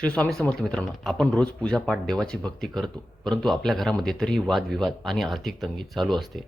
श्री स्वामी समर्थ मित्रांनो आपण रोज पूजापाठ देवाची भक्ती करतो परंतु आपल्या घरामध्ये तरीही वादविवाद आणि आर्थिक तंगी चालू असते.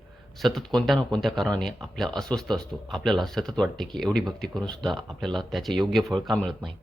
सतत कोणत्या ना कोणत्या कारणाने आपल्या अस्वस्थ असतो आपल्याला सतत वाटते की एवढी भक्ती करून सुद्धा आपल्याला त्याचे योग्य फळ का मिळत नाही.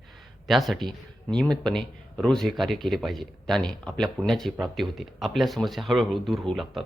त्यासाठी नियमितपणे रोज हे कार्य केले पाहिजे त्याने आपल्या पुण्याची प्राप्ती होते. आपल्या समस्या हळूहळू दूर होऊ लागतात.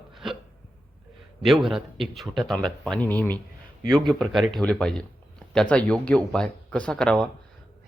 देवघरात एक छोट्या तांब्यात पाणी नेहमी योग्य प्रकारे ठेवले पाहिजे. त्याचा योग्य उपाय कसा करावा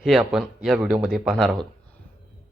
हे आपण या व्हिडिओमध्ये पाहणार आहोत.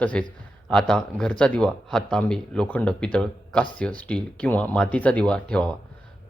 तसेच आता घरचा दिवा हा तांबे लोखंड पितळ कास्य स्टील किंवा मातीचा दिवा ठेवावा.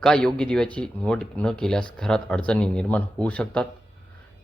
का योग्य दिव्याची निवड न केल्यास घरात अडचणी निर्माण होऊ शकतात?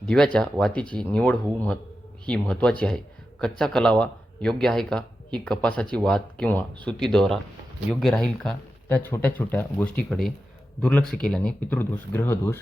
दिव्याच्या वातीची निवड होऊ मह ही महत्त्वाची आहे. कच्चा कलावा योग्य आहे का? ही कपासाची वात किंवा सुती दोरा योग्य राहील का? त्या छोट्या छोट्या गोष्टीकडे दुर्लक्ष केल्याने पितृदोष ग्रहदोष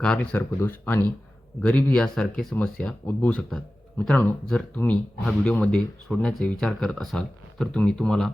कार्य सर्पदोष आणि गरिबी यासारखे समस्या उद्भवू शकतात. मित्रांनो जर तुम्ही हा व्हिडिओमध्ये सोडण्याचे विचार करत असाल तर तुम्ही तुम्हाला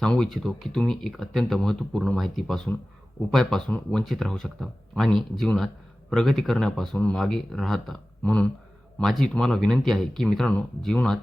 सांगू इच्छितो की तुम्ही एक अत्यंत महत्त्वपूर्ण माहितीपासून उपायापासून वंचित राहू शकता आणि जीवनात प्रगती करण्यापासून मागे राहता. म्हणून माझी तुम्हाला विनंती आहे की मित्रांनो जीवनात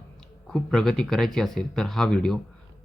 खूप प्रगती करायची असेल तर हा व्हिडिओ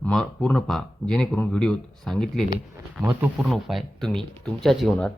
म पूर्ण पहा. जेणेकरून व्हिडिओत सांगितलेले महत्त्वपूर्ण उपाय तुम्ही तुमच्या जीवनात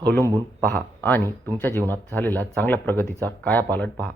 अवलंबून पहा आणि तुमच्या जीवनात झालेला चांगल्या प्रगतीचा कायापालट पहा.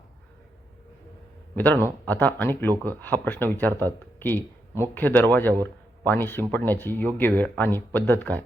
मित्रांनो आता अनेक लोक हा प्रश्न विचारतात की मुख्य दरवाजावर पाणी शिंपडण्याची योग्य वेळ आणि पद्धत काय?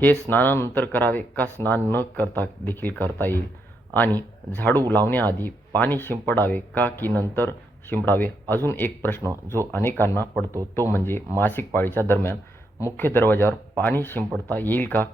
हे स्नानानंतर करावे का स्नान न करता देखील करता येईल? आणि झाडू लावण्याआधी पाणी शिंपडावे का की नंतर शिंपडावे? अजून एक प्रश्न जो अनेकांना पडतो तो म्हणजे मासिक पाळीच्या दरम्यान मुख्य दरवाजावर पाणी शिंपडता येईल का?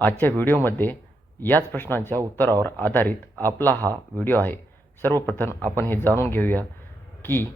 आजच्या व्हिडिओमध्ये याच प्रश्नांच्या उत्तरावर आधारित आपला हा व्हिडिओ आहे. सर्वप्रथम आपण हे जाणून घेऊया की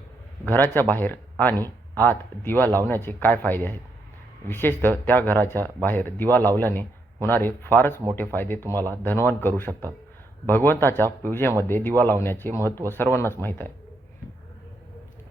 घराच्या बाहेर आणि आत दिवा लावण्याचे काय फायदे आहेत. विशेषतः त्या घराच्या बाहेर दिवा लावल्याने होणारे फारच मोठे फायदे तुम्हाला धनवान करू शकतात. भगवंताच्या पूजेमध्ये दिवा लावण्याचे महत्त्व सर्वांनाच माहीत आहे.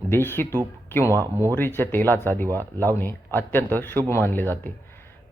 देशी तूप किंवा मोहरीच्या तेलाचा दिवा लावणे अत्यंत शुभ मानले जाते.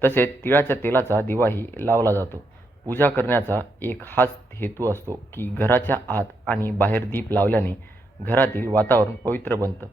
तसेच तिळाच्या तेलाचा दिवाही लावला जातो. पूजा करण्याचा एक हाच हेतू असतो की घराच्या आत आणि बाहेर दीप लावल्याने घरातील वातावरण पवित्र बनतं.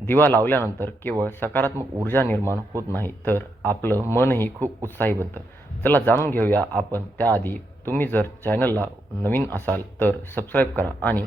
दिवा लावल्यानंतर केवळ सकारात्मक ऊर्जा निर्माण होत नाही तर आपलं मनही खूप उत्साही बनतं. चला जाणून घेऊया आपण त्याआधी तुम्ही जर चॅनलला नवीन असाल तर सबस्क्राईब करा आणि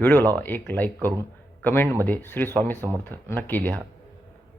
व्हिडिओला एक लाईक करून कमेंटमध्ये श्री स्वामी समर्थ नक्की लिहा.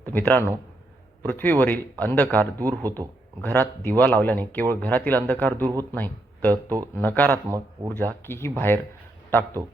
तर मित्रांनो पृथ्वीवरील अंधकार दूर होतो. घरात दिवा लावल्याने केवळ घरातील अंधकार दूर होत नाही तर तो नकारात्मक ऊर्जा कीही बाहेर टाकतो.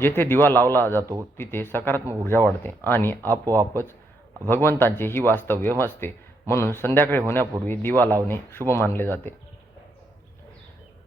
जेथे दिवा लावला जातो तिथे सकारात्मक ऊर्जा वाढते आणि आपोआपच भगवंतांचे ही वास्तव्य असते. म्हणून संध्याकाळी होण्यापूर्वी दिवा लावणे शुभ मानले जाते.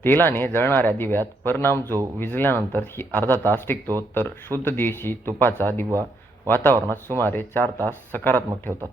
तेलाने जळणाऱ्या दिव्यात परिणाम जो विजल्यानंतर ही अर्धा तास टिकतो तर शुद्ध देशी तुपाचा दिवा वातावरणात सुमारे चार तास सकारात्मक ठेवतात.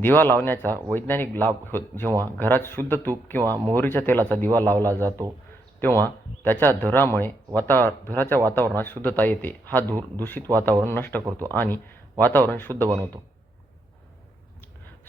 दिवा लावण्याचा वैज्ञानिक लाभ होत जेव्हा घरात शुद्ध तूप किंवा मोहरीच्या तेलाचा दिवा लावला जातो तेव्हा त्याच्या धुरामुळे वातावर धुराच्या वातावरणात शुद्धता येते. हा धूर दूषित वातावरण नष्ट करतो आणि वातावरण शुद्ध बनवतो.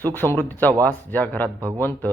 सुख समृद्धीचा वास ज्या घरात भगवंत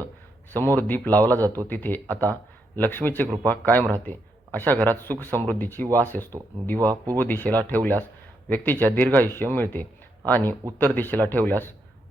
समोर दीप लावला जातो तिथे आता लक्ष्मीची कृपा कायम राहते. अशा घरात सुख समृद्धीची वास असतो. दिवा पूर्व दिशेला ठेवल्यास व्यक्तीच्या दीर्घायुष्य मिळते आणि उत्तर दिशेला ठेवल्यास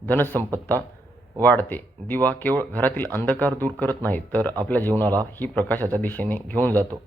धनसंपत्ता वाढते. दिवा केवळ घरातील अंधकार दूर करत नाही तर आपल्या जीवनाला ही प्रकाशाच्या दिशेने घेऊन जातो.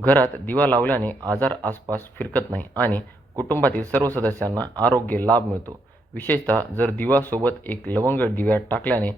घरात दिवा लावल्याने आजार आसपास फिरकत नाही आणि कुटुंबातील सर्व सदस्यांना आरोग्य लाभ मिळतो. विशेषतः जर दिवासोबत एक लवंग दिव्यात टाकल्याने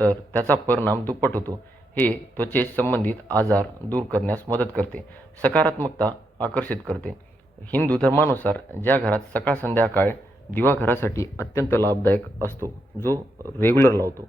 तर त्याचा परिणाम दुप्पट होतो. हे त्वचेस संबंधित आजार दूर करण्यास मदत करते. सकारात्मकता आकर्षित करते. हिंदू धर्मानुसार ज्या घरात सकाळ संध्याकाळ दिवा घरासाठी अत्यंत लाभदायक असतो जो रेग्युलर लावतो.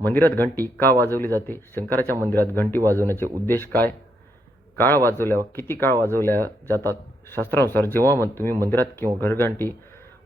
मंदिरात घंटी का वाजवली जाते? शंकराच्या मंदिरात घंटी वाजवण्याचे उद्देश काय? काळ वाजवल्यावर किती काळ वाजवल्या जातात? शास्त्रानुसार जेव्हा मग तुम्ही मंदिरात किंवा घरघंटी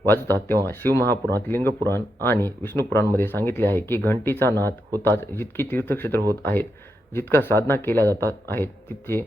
वाजवतात तेव्हा शिवमहापुराणात लिंगपुराण आणि विष्णुपुराणमध्ये सांगितले आहे की घंटीचा नाद होताच जितकी तीर्थक्षेत्र होत आहेत जितका साधना केल्या जातात आहेत तितके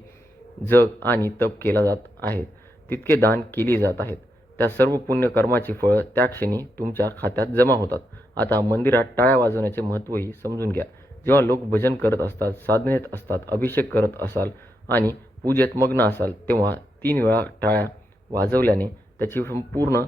जग आणि तप केला जात आहेत तितके दान केली जात आहेत. त्या सर्व पुण्यकर्माची फळं त्या क्षणी तुमच्या खात्यात जमा होतात. आता मंदिरात टाळ्या वाजवण्याचे महत्त्वही समजून घ्या. जेव्हा लोक भजन करत असतात साधनेत असतात अभिषेक करत असाल आणि पूजेत मग्न असाल तेव्हा तीन वेळा टाळ्या वाजवल्याने त्याची संपूर्ण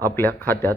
आपल्या खात्यात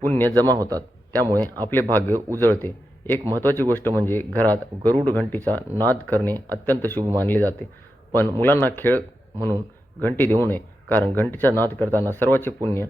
पुण्य जमा होतात. त्यामुळे आपले भाग्य उजळते. एक महत्त्वाची गोष्ट म्हणजे घरात गरुड घंटीचा नाद करणे अत्यंत शुभ मानले जाते. पण मुलांना खेळ म्हणून घंटी देऊ नये. कारण घंटीचा नाद करताना सर्वाचे पुण्य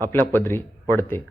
आपल्या पदरी पडते.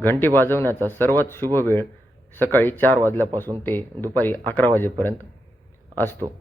घंटी वाजवण्याचा सर्वात शुभ वेळ सकाळी चार वाजल्यापासून ते दुपारी अकरा वाजेपर्यंत असतो.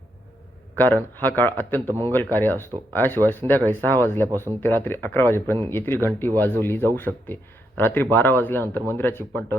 कारण हा काळ अत्यंत मंगलकार्य असतो. याशिवाय संध्याकाळी सहा वाजल्यापासून ते रात्री अकरा वाजेपर्यंत येथील घंटी वाजवली जाऊ शकते. रात्री बारा वाजल्यानंतर मंदिराची पट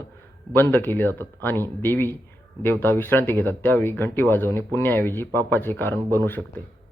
बंद केली जातात आणि देवी देवता विश्रांती घेतात. त्यावेळी घंटी वाजवणे पुण्याऐवजी पापाचे कारण बनू शकते.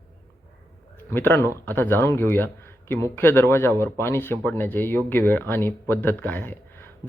मित्रांनो आता जाणून घेऊया की मुख्य दरवाजावर पाणी शिंपडण्याचे योग्य वेळ आणि पद्धत काय आहे.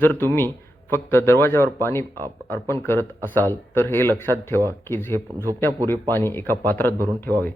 जर तुम्ही फक्त दरवाजावर पाणी अर्पण करत असाल तर हे लक्षात ठेवा की झेप झोपण्यापूर्वी पाणी एका पात्रात भरून ठेवावे.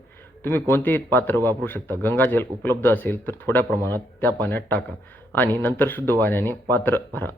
तुम्ही कोणतेही पात्र वापरू शकता. गंगाजल उपलब्ध असेल तर थोड्या प्रमाणात त्या पाण्यात टाका आणि नंतर शुद्ध पाण्याने पात्र भरा.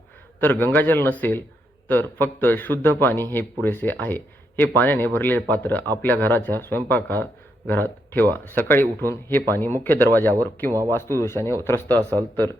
तर गंगाजल नसेल तर फक्त शुद्ध पाणी हे पुरेसे आहे. हे पाण्याने भरलेले पात्र आपल्या घराच्या स्वयंपाका घरात ठेवा. सकाळी उठून हे पाणी मुख्य दरवाजावर किंवा वास्तुदोषाने त्रस्त असाल तर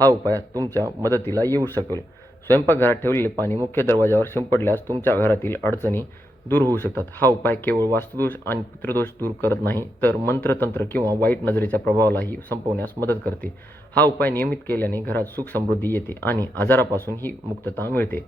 हा उपाय तुमच्या मदतीला येऊ शकेल. स्वयंपाकघरात ठेवलेले पाणी मुख्य दरवाजावर शिंपडल्यास तुमच्या घरातील अडचणी दूर होऊ शकतात. हा उपाय केवळ वास्तुदोष आणि पितृदोष दूर करत नाही तर मंत्रतंत्र किंवा वाईट नजरेच्या प्रभावालाही संपवण्यास मदत करते. हा उपाय नियमित केल्याने घरात सुख समृद्धी येते आणि आजारापासूनही मुक्तता मिळते.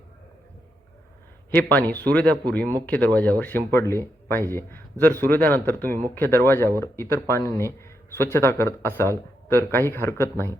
हे पाणी सूर्योदयापूर्वी मुख्य दरवाजावर शिंपडले पाहिजे. जर सूर्योदयानंतर तुम्ही मुख्य दरवाजावर इतर पाण्याने स्वच्छता करत असाल तर काही हरकत नाही.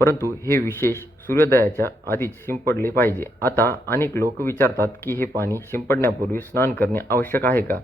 परंतु हे विशेष सूर्योदयाच्या आधीच शिंपडले पाहिजे. आता अनेक लोक विचारतात की हे पाणी शिंपडण्यापूर्वी स्नान करणे आवश्यक आहे का?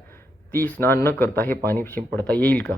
ती स्नान न करता हे पाणी शिंपडता येईल का?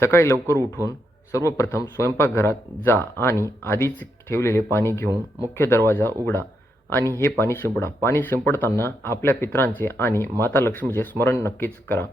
सकाळी लवकर उठून सर्वप्रथम स्वयंपाकघरात जा आणि आधीच ठेवलेले पाणी घेऊन मुख्य दरवाजा उघडा. आणि हे पाणी शिंपडा. पाणी शिंपडताना आपल्या पितरांचे आणि माता लक्ष्मीचे स्मरण नक्कीच करा.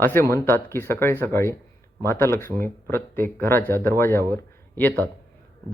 असे म्हणतात की सकाळी सकाळी माता लक्ष्मी प्रत्येक घराच्या दरवाजावर येतात.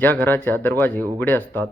ज्या घराच्या दरवाजे उघडे असतात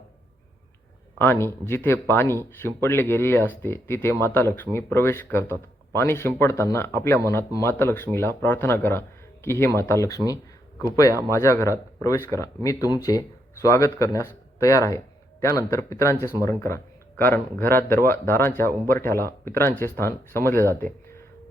आणि जिथे पाणी शिंपडले गेलेले असते तिथे माता लक्ष्मी प्रवेश करतात. पाणी शिंपडताना आपल्या मनात माता लक्ष्मीला प्रार्थना करा की हे माता लक्ष्मी कृपया माझ्या घरात प्रवेश करा. मी तुमचे स्वागत करण्यास तयार आहे. त्यानंतर पितरांचे स्मरण करा. कारण घरात दरवा दारांच्या उंबरठ्याला पितरांचे स्थान समजले जाते.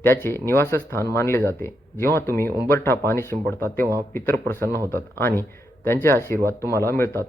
त्याचे निवासस्थान मानले जाते. जेव्हा तुम्ही उंबरठा पाणी शिंपडता तेव्हा पितर प्रसन्न होतात आणि त्यांचे आशीर्वाद तुम्हाला मिळतात.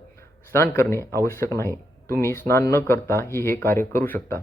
स्नान करणे आवश्यक नाही. तुम्ही स्नान न करता ही हे कार्य करू शकता.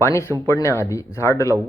पाणी शिंपडण्याआधी झाड लावू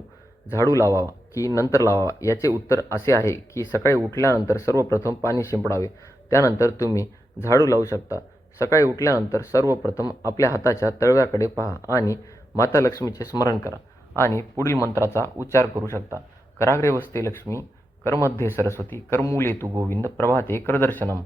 झाडू लावावा की नंतर लावावा? याचे उत्तर असे आहे की सकाळी उठल्यानंतर सर्वप्रथम पाणी शिंपडावे. त्यानंतर तुम्ही झाडू लावू शकता. सकाळी उठल्यानंतर सर्वप्रथम आपल्या हाताच्या तळव्याकडे पहा आणि माता लक्ष्मीचे स्मरण करा आणि पुढील मंत्राचा उच्चार करू शकता. कराग्रे वस्ते लक्ष्मी करमध्ये सरस्वती करमूले तू गोविंद प्रभाते करदर्शनम.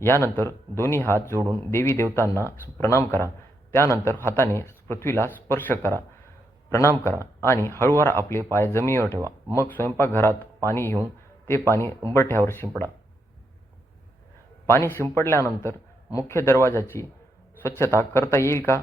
यानंतर दोन्ही हात जोडून देवी देवतांना प्रणाम करा. त्यानंतर हाताने पृथ्वीला स्पर्श करा. प्रणाम करा आणि हळूवार आपले पाय जमिनीवर ठेवा. मग स्वयंपाकघरात पाणी घेऊन ते पाणी उंबरठ्यावर शिंपडा. पाणी शिंपडल्यानंतर मुख्य दरवाजाची स्वच्छता करता येईल का?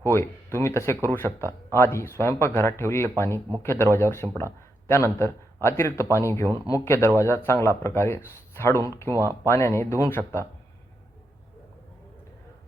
होय तुम्ही तसे करू शकता. आधी स्वयंपाकघरात ठेवलेले पाणी मुख्य दरवाजावर शिंपडा. त्यानंतर अतिरिक्त पाणी घेऊन मुख्य दरवाजा चांगला प्रकारे झाडून किंवा पाण्याने धुवून शकता.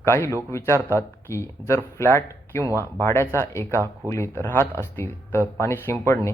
काही लोक विचारतात की जर फ्लॅट किंवा भाड्याच्या एका खोलीत राहत असतील तर पाणी शिंपडणे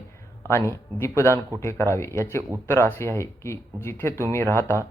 आणि दीपदान कुठे करावे? याचे उत्तर असे आहे की जिथे तुम्ही राहता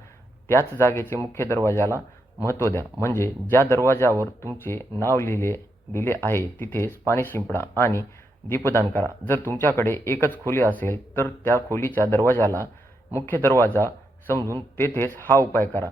त्याच जागेचे मुख्य दरवाजाला महत्त्व द्या. म्हणजे ज्या दरवाजावर तुमचे नाव लिहिले दिले आहे तिथेच पाणी शिंपडा आणि दीपदान करा. जर तुमच्याकडे एकच खोली असेल तर त्या खोलीच्या दरवाजाला मुख्य दरवाजा समजून तेथेच हा उपाय करा.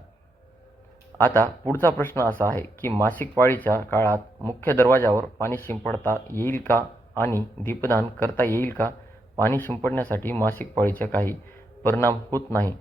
आता पुढचा प्रश्न असा आहे की मासिक पाळीच्या काळात मुख्य दरवाजावर पाणी शिंपडता येईल का आणि दीपदान करता येईल का? पाणी शिंपडण्यासाठी मासिक पाळीचे काही परिणाम होत नाही.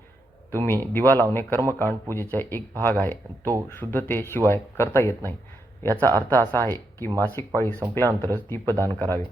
तुम्ही दिवा लावणे कर्मकांड पूजेचा एक भाग आहे. तो शुद्धतेशिवाय करता येत नाही. याचा अर्थ असा आहे की मासिक पाळी संपल्यानंतरच दीपदान करावे.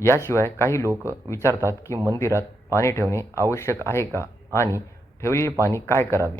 याशिवाय काही लोक विचारतात की मंदिरात पाणी ठेवणे आवश्यक आहे का आणि ठेवलेले पाणी काय करावे?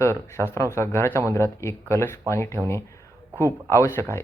तर शास्त्रानुसार घराच्या मंदिरात एक कलश पाणी ठेवणे खूप आवश्यक आहे.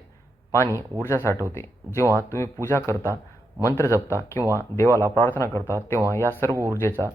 पाणी ऊर्जा साठवते. जेव्हा तुम्ही पूजा करता मंत्र जपता किंवा देवाला प्रार्थना करता तेव्हा या सर्व ऊर्जेचा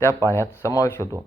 त्या पाण्यात समावेश होतो.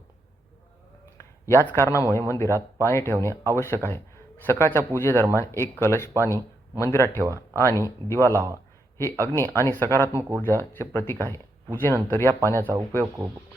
याच कारणामुळे मंदिरात पाणी ठेवणे आवश्यक आहे. सकाळच्या पूजेदरम्यान एक कलश पाणी मंदिरात ठेवा आणि दिवा लावा. हे अग्नी आणि सकारात्मक ऊर्जाचे प्रतीक आहे. पूजेनंतर या पाण्याचा उपयोग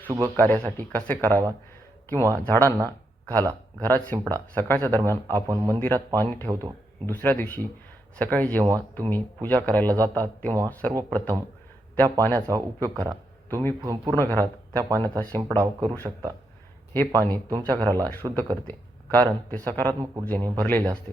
शुभ कार्यासाठी कसे करावा किंवा झाडांना घाला. घरात शिंपडा. सकाळच्या दरम्यान आपण मंदिरात पाणी ठेवतो. दुसऱ्या दिवशी सकाळी जेव्हा तुम्ही पूजा करायला जाता तेव्हा सर्वप्रथम त्या पाण्याचा उपयोग करा. तुम्ही संपूर्ण घरात त्या पाण्याचा शिंपडाव करू शकता. हे पाणी तुमच्या घराला शुद्ध करते कारण ते सकारात्मक ऊर्जेने भरलेले असते.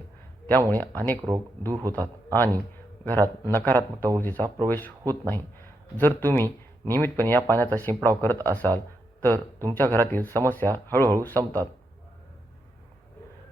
त्यामुळे अनेक रोग दूर होतात आणि घरात नकारात्मकता ऊर्जेचा प्रवेश होत नाही. जर तुम्ही नियमितपणे या पाण्याचा शिंपडाव करत असाल तर तुमच्या घरातील समस्या हळूहळू संपतात.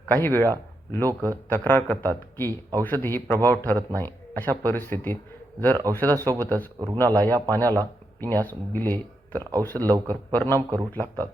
काही वेळा लोक तक्रार करतात की औषधही प्रभाव ठरत नाही. अशा परिस्थितीत जर औषधासोबतच रुग्णाला या पाण्याला पिण्यास दिले तर औषध लवकर परिणाम करू लागतात.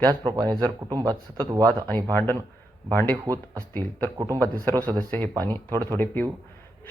त्याचप्रमाणे जर कुटुंबात सतत वाद आणि भांडण भांडे होत असतील तर कुटुंबातील सर्व सदस्य हे पाणी थोडे थोडे पिऊ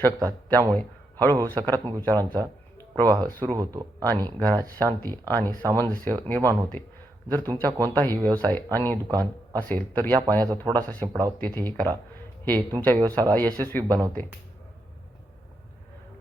शकतात. त्यामुळे हळूहळू सकारात्मक विचारांचा प्रवाह सुरू होतो आणि घरात शांती आणि सामंजस्य निर्माण होते. जर तुमचा कोणताही व्यवसाय आणि दुकान असेल तर या पाण्याचा थोडासा शिंपडाव तेथेही करा. हे तुमच्या व्यवसायाला यशस्वी बनवते.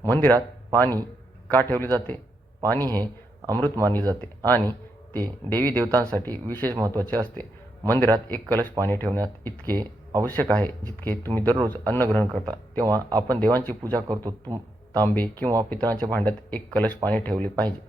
मंदिरात पाणी का ठेवले जाते? पाणी हे अमृत मानले जाते आणि ते देवी देवतांसाठी विशेष महत्त्वाचे असते. मंदिरात एक कलश पाणी ठेवण्यात इतके आवश्यक आहे जितके तुम्ही दररोज अन्न ग्रहण करता. तेव्हा आपण देवांची पूजा करतो तुम तांबे किंवा पितळांच्या भांड्यात एक कलश पाणी ठेवले पाहिजे.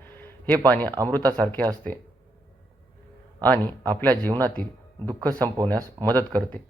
हे पाणी अमृतासारखे असते आणि आपल्या जीवनातील दुःख संपवण्यास मदत करते.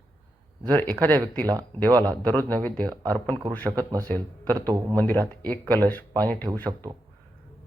जर एखाद्या व्यक्तीला देवाला दररोज नैवेद्य अर्पण करू शकत नसेल तर तो मंदिरात एक कलश पाणी ठेवू शकतो.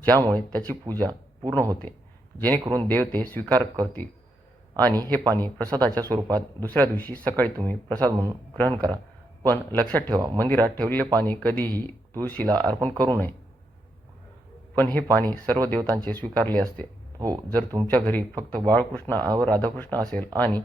ज्यामुळे त्याची पूजा पूर्ण होते. जेणेकरून देव ते स्वीकार करतील. आणि हे पाणी प्रसादाच्या स्वरूपात दुसऱ्या दिवशी सकाळी तुम्ही प्रसाद म्हणून ग्रहण करा. पण लक्षात ठेवा मंदिरात ठेवलेले पाणी कधीही तुळशीला अर्पण करू नये. पण हे पाणी सर्व देवतांचे स्वीकारले असते. हो जर तुमच्या घरी फक्त बाळकृष्ण व राधाकृष्ण असेल आणि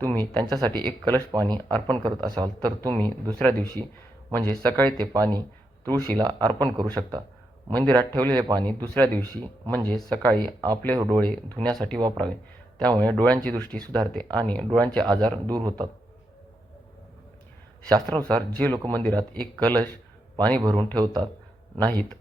तुम्ही त्यांच्यासाठी एक कलश पाणी अर्पण करत असाल तर तुम्ही दुसऱ्या दिवशी म्हणजे सकाळी ते पाणी तुळशीला अर्पण करू शकता. मंदिरात ठेवलेले पाणी दुसऱ्या दिवशी म्हणजे सकाळी आपले डोळे धुण्यासाठी वापरावे. त्यामुळे डोळ्यांची दृष्टी सुधारते आणि डोळ्यांचे आजार दूर होतात. शास्त्रानुसार जे लोक मंदिरात एक कलश पाणी भरून ठेवतात नाहीत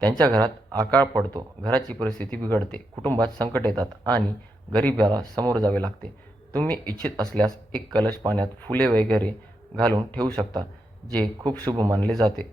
त्यांच्या घरात आकाळ पडतो. घराची परिस्थिती बिघडते कुटुंबात संकट येतात आणि गरिबाला समोर जावे लागते. तुम्ही इच्छित असल्यास एक कलश पाण्यात फुले वगैरे घालून ठेवू शकता जे खूप शुभ मानले जाते.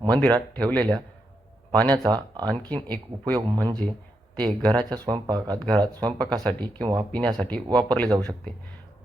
मंदिरात ठेवलेल्या पाण्याचा आणखीन एक उपयोग म्हणजे ते घराच्या स्वयंपाकात घरात स्वयंपाकासाठी किंवा पिण्यासाठी वापरले जाऊ शकते.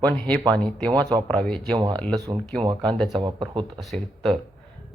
पण हे पाणी तेव्हाच वापरावे जेव्हा लसूण किंवा कांद्याचा वापर होत असेल तर.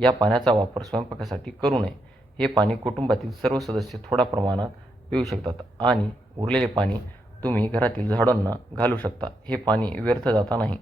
या पाण्याचा वापर स्वयंपाकासाठी करू नये. हे पाणी कुटुंबातील सर्व सदस्य थोड्या प्रमाणात पिऊ शकतात आणि उरलेले पाणी तुम्ही घरातील झाडांना घालू शकता. हे पाणी व्यर्थ जाता नाही.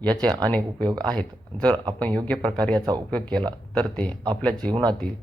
याचे अनेक उपयोग आहेत. जर आपण योग्य प्रकारे याचा उपयोग केला तर ते आपल्या जीवनातील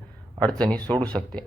अडचणी सोडू शकते.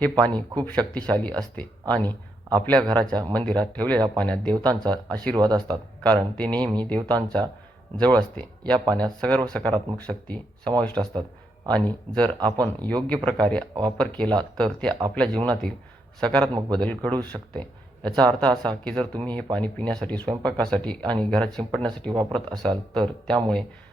हे पाणी खूप शक्तिशाली असते आणि आपल्या घराच्या मंदिरात ठेवलेल्या पाण्यात देवतांचा आशीर्वाद असतात कारण ते नेहमी देवतांच्या जवळ असते. या पाण्यात सर्व सकारात्मक शक्ती समाविष्ट असतात आणि जर आपण योग्य प्रकारे वापर केला तर ते आपल्या जीवनातील सकारात्मक बदल घडवू शकते. याचा अर्थ असा की जर तुम्ही हे पाणी पिण्यासाठी स्वयंपाकासाठी आणि घरात शिंपडण्यासाठी वापरत असाल तर त्यामुळे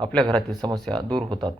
आपल्या घरातील समस्या दूर होतात.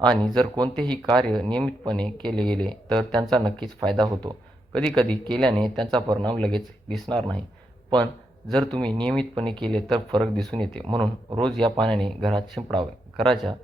आणि जर कोणतेही कार्य नियमितपणे केले गेले तर त्यांचा नक्कीच फायदा होतो. कधीकधी केल्याने त्यांचा परिणाम लगेच दिसणार नाही. पण जर तुम्ही नियमितपणे केले तर फरक दिसून येते. म्हणून रोज या पाण्याने घरात शिंपडावे. घराच्या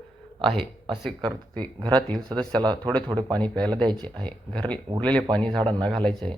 आहे असे करते. घरातील सदस्याला थोडे थोडे पाणी प्यायला द्यायचे आहे. घर उरलेले पाणी झाडांना घालायचे आहे.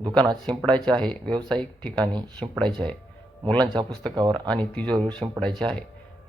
दुकानात शिंपडायचे आहे. व्यावसायिक ठिकाणी शिंपडायचे आहे. मुलांच्या पुस्तकावर आणि तिजोरीवर शिंपडायचे आहे.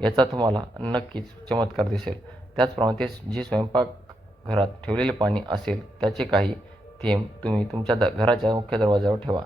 याचा तुम्हाला नक्कीच चमत्कार दिसेल. त्याचप्रमाणे ते जे स्वयंपाक घरात ठेवलेले पाणी असेल त्याचे काही थेंब तुम्ही तुमच्या द घराच्या मुख्य दरवाजावर ठेवा.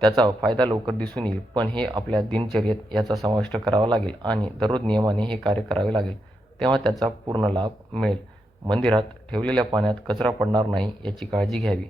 त्याचा फायदा लवकर दिसून येईल पण हे आपल्या दिनचर्येत याचा समाविष्ट करावा लागेल आणि दररोज नियमाने हे कार्य करावे लागेल तेव्हा त्याचा पूर्ण लाभ मिळेल. मंदिरात ठेवलेल्या पाण्यात कचरा पडणार नाही याची काळजी घ्यावी.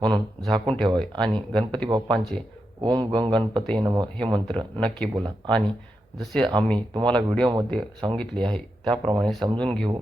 म्हणून झाकून ठेवावे आणि गणपती बाप्पांचे ओम गंग गणपते नम हे मंत्र नक्की बोला आणि जसे आम्ही तुम्हाला व्हिडिओमध्ये सांगितले आहे त्याप्रमाणे समजून घेऊ.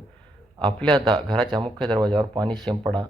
आपल्या दा घराच्या मुख्य दरवाजावर पाणी शिंपडा.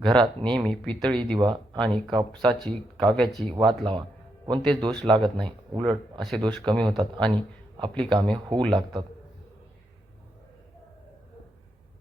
घरात नेहमी पितळी दिवा आणि कापसाची काव्याची वात लावा. कोणतेच दोष लागत नाही. उलट असे दोष कमी होतात आणि आपली कामे होऊ लागतात.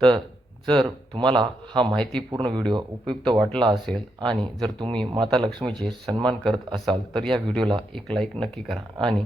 तर जर तुम्हाला हा माहितीपूर्ण व्हिडिओ उपयुक्त वाटला असेल आणि जर तुम्ही माता लक्ष्मीचे सन्मान करत असाल तर या व्हिडिओला एक लाईक नक्की करा आणि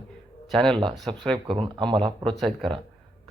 चॅनलला सबस्क्राईब करून आम्हाला प्रोत्साहित करा.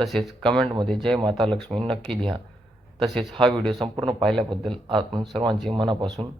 तसेच कमेंटमध्ये जय माता लक्ष्मी नक्की लिहा. तसेच हा व्हिडिओ संपूर्ण पाहिल्याबद्दल आपण सर्वांचे मनापासून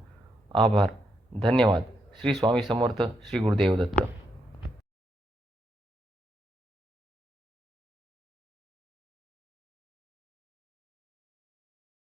आभार. धन्यवाद. श्री स्वामी समर्थ श्री गुरुदेव दत्त.